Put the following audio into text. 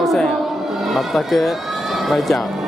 ません。全くまいちゃん。